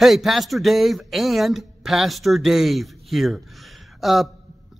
Hey, Pastor Dave and Pastor Dave here. Uh,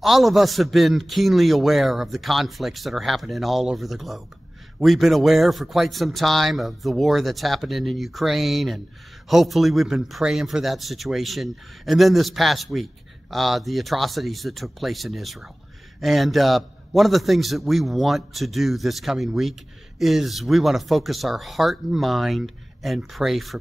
all of us have been keenly aware of the conflicts that are happening all over the globe. We've been aware for quite some time of the war that's happening in Ukraine, and hopefully we've been praying for that situation. And then this past week, uh, the atrocities that took place in Israel. And uh, one of the things that we want to do this coming week is we want to focus our heart and mind and pray for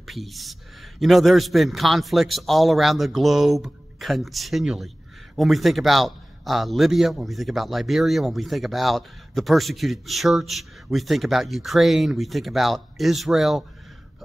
peace. You know, there's been conflicts all around the globe continually. When we think about uh, Libya, when we think about Liberia, when we think about the persecuted church, we think about Ukraine, we think about Israel.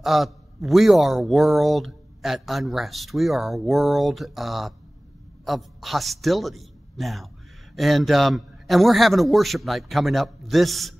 Uh, we are a world at unrest. We are a world uh, of hostility now, and um, and we're having a worship night coming up this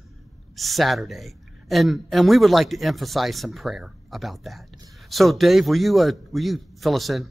Saturday, and and we would like to emphasize some prayer about that. So, Dave, will you uh, will you fill us in?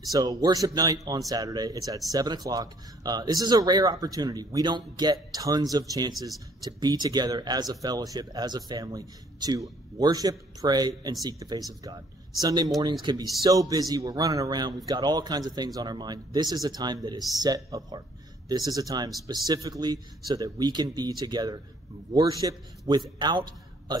So, worship night on Saturday. It's at seven o'clock. Uh, this is a rare opportunity. We don't get tons of chances to be together as a fellowship, as a family, to worship, pray, and seek the face of God. Sunday mornings can be so busy. We're running around. We've got all kinds of things on our mind. This is a time that is set apart. This is a time specifically so that we can be together, worship without a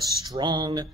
strong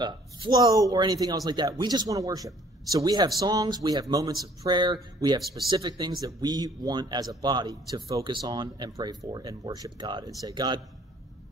uh, flow or anything else like that. We just want to worship. So we have songs, we have moments of prayer, we have specific things that we want as a body to focus on and pray for and worship God and say, God,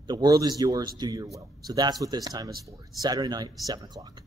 the world is yours, do your will. So that's what this time is for. Saturday night, 7 o'clock.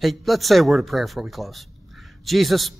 Hey, let's say a word of prayer before we close. Jesus,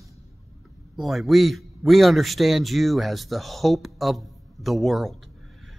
boy, we we understand you as the hope of the world.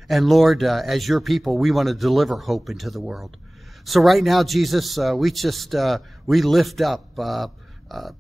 And Lord, uh, as your people, we want to deliver hope into the world. So right now, Jesus, uh, we just uh, we lift up uh, uh,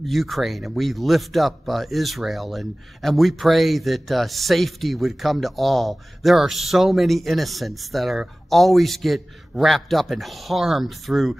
Ukraine and we lift up uh, Israel and and we pray that uh, safety would come to all. There are so many innocents that are always get wrapped up and harmed through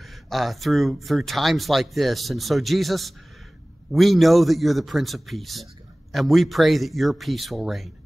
through through times like this. And so, Jesus, we know that you're the Prince of Peace, yes, and we pray that your peace will reign,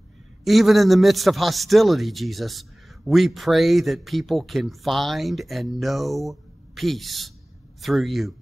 even in the midst of hostility. Jesus we pray that people can find and know peace through you.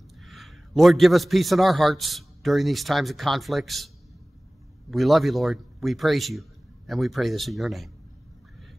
Lord, give us peace in our hearts during these times of conflicts. We love you, Lord. We praise you, and we pray this in your name.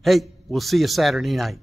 Hey, we'll see you Saturday night.